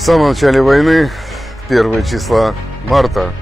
В самом начале войны, первые числа марта,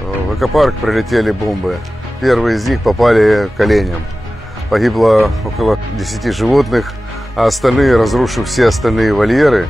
в экопарк прилетели бомбы. Первые из них попали к оленям. Погибло около 10 животных, а остальные, разрушив все остальные вольеры,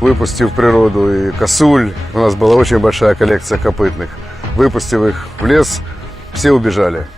выпустив в природу и косуль, у нас была очень большая коллекция копытных, выпустив их в лес, все убежали.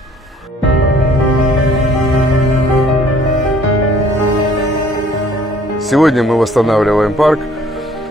Сегодня мы восстанавливаем парк.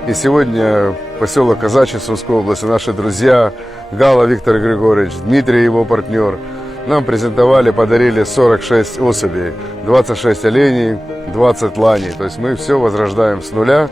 И сегодня поселок Казачий Сумской области, наши друзья Гала Виктор Григорьевич, Дмитрий его партнер, нам презентовали, подарили 46 особей, 26 оленей, 20 ланей. То есть мы все возрождаем с нуля,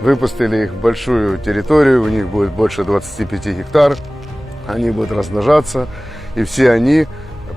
выпустили их в большую территорию, у них будет больше 25 гектар, они будут размножаться, и все они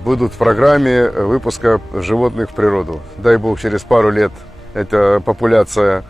будут в программе выпуска животных в природу. Дай бог, через пару лет эта популяция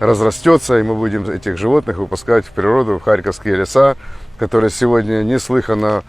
разрастется, и мы будем этих животных выпускать в природу, в харьковские леса, которые сегодня неслыханно,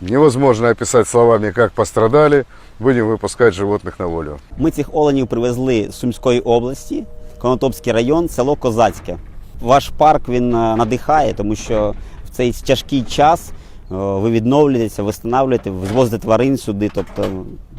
невозможно описать словами, как пострадали. Будем выпускать животных на волю. Ми цих оленів привезли з Сумської області, Конотопський район, село Козацьке. Ваш парк він е, надихає, тому що в цей тяжкий час е, ви відновлюєтеся, встановлюєте, звозите тварин сюди, тобто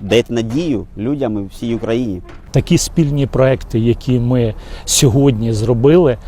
даєте надію людям і всій Україні. Такі спільні проекти, які ми сьогодні зробили,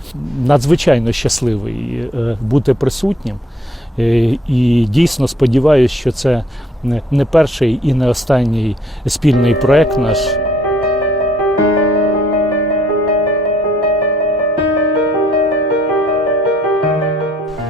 надзвичайно щасливий е, бути присутнім. Е, І дійсно сподіваюся, що це не- не перший і не останній спільний проект наш.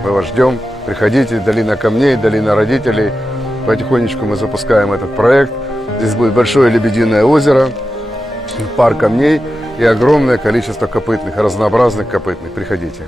Мы вас ждем. Приходите, долина камней, долина родителей. Потихонечку мы запускаем этот проект. Здесь будет большое лебединое озеро, парк камней и огромное количество копытных, разнообразных копытных. Приходите.